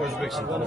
Özbekistan.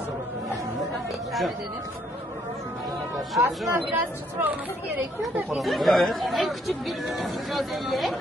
Aslında biraz çıtır olması gerekiyor da bizim Evet. En küçük birimimiz Radelle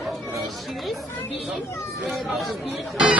500, 1000, e, 5000.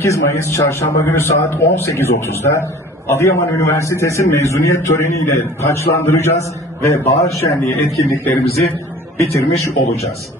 8 Mayıs Çarşamba günü saat 18.30'da Adıyaman Üniversitesi mezuniyet töreniyle taçlandıracağız ve bahar şenliği etkinliklerimizi bitirmiş olacağız.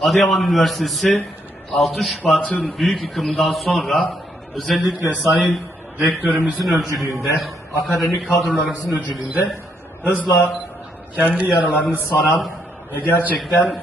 Adıyaman Üniversitesi 6 Şubat'ın büyük yıkımından sonra özellikle Sayın Rektörümüzün öncülüğünde, akademik kadrolarımızın öncülüğünde hızla kendi yaralarını saran ve gerçekten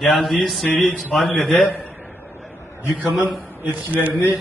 geldiği seviye itibariyle de yıkımın etkilerini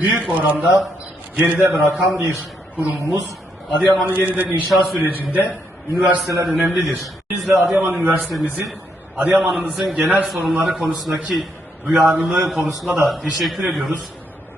büyük oranda geride bırakan bir kurumumuz. Adıyaman'ın yeniden inşa sürecinde üniversiteler önemlidir. Biz de Adıyaman Üniversitemizin, Adıyaman'ımızın genel sorunları konusundaki duyarlılığı konusunda da teşekkür ediyoruz.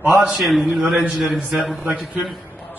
Bahar Şenliği'nin öğrencilerimize, buradaki tüm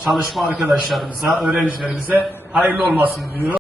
çalışma arkadaşlarımıza, öğrencilerimize hayırlı olmasını diliyorum.